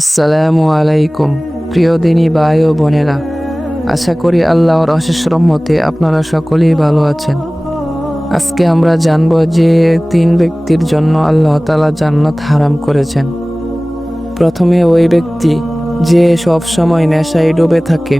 আসসালামু আলাইকুম, প্রিয় দিনী ভাই ও বোনেরা। আশা করি আল্লাহর অশেষ রহমতে আপনারা সকলেই ভালো আছেন। আজকে আমরা জানব যে তিন ব্যক্তির জন্য আল্লাহ তালা জান্নাত হারাম করেছেন। প্রথমে ওই ব্যক্তি যে সব সময় নেশায় ডুবে থাকে।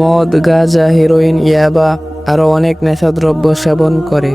মদ, গাঁজা, হেরোইন, ইয়াবা আরও অনেক নেশাদ্রব্য সেবন করে।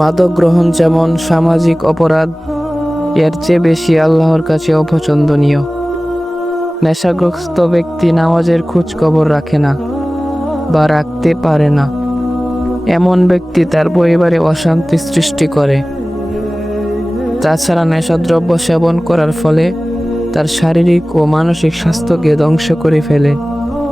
মাদক গ্রহণ যেমন সামাজিক অপরাধ এর চেয়ে বেশি আল্লাহর কাছে অপছন্দনীয়। নেশাগ্রস্ত ব্যক্তি নামাজের খোঁজ খবর রাখে না বা রাখতে পারে না। এমন ব্যক্তি তার পরিবারে অশান্তি সৃষ্টি করে। তাছাড়া নেশাদ্রব্য সেবন করার ফলে তার শারীরিক ও মানসিক স্বাস্থ্যকে ধ্বংস করে ফেলে।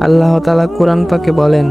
আল্লাহ তালা কোরআন পাকে বলেন,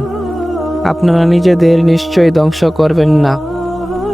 আপনারা নিজেদের নিশ্চয়ই ধ্বংস করবেন না।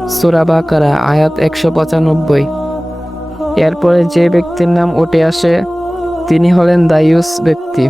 সুরাবাকারা আয়াত একশো পঁচানব্বই। এরপরে যে ব্যক্তির নাম উঠে আসে, তিনি হলেন দায়ুস ব্যক্তি।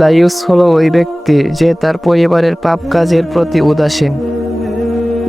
দায়ুস হলো ওই ব্যক্তি যে তার পরিবারের পাপ কাজের প্রতি উদাসীন।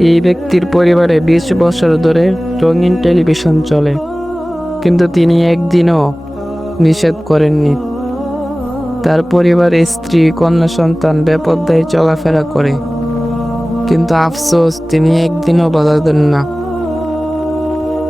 এই ব্যক্তির পরিবারে বিশ বছর ধরে রঙিন টেলিভিশন চলে, কিন্তু তিনি একদিনও নিষেধ করেননি। তার পরিবারে স্ত্রী, কন্যা সন্তান বেপদ্দায় চলাফেরা করে, কিন্তু আফসোস তিনি একদিনও বাধা দেন না।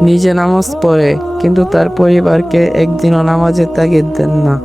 নিজে নামাজ পড়ে, কিন্তু তার পরিবারকে একদিনও নামাজের তাগিদ দেন না।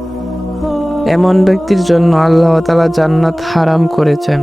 এমন ব্যক্তির জন্য আল্লাহ তালা জান্নাত হারাম করেছেন।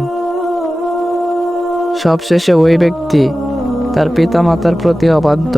সবশেষে ওই ব্যক্তি তার পিতামাতার প্রতি অবাধ্য।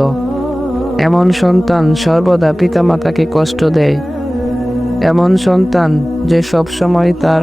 এমন সন্তান সর্বদা পিতামাতাকে কষ্ট দেয়। এমন সন্তান যে সবসময় তার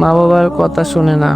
মা বাবার কথা শুনে না,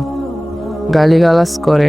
গালিগালাজ করে।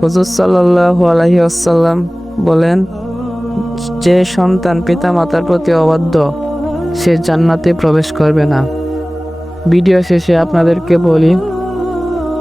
হুজুর সাল্লাহ আলহি আসাল্লাম বলেন, যে সন্তান পিতা মাতার প্রতি অবাধ্য, সে জান্নাতে প্রবেশ করবে না। ভিডিও শেষে আপনাদেরকে বলি,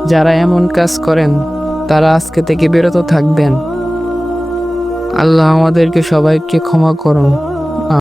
যারা এমন কাজ করেন, তারা আজকে থেকে বিরত থাকবেন। আল্লাহ আমাদেরকে সবাইকে ক্ষমা করুন।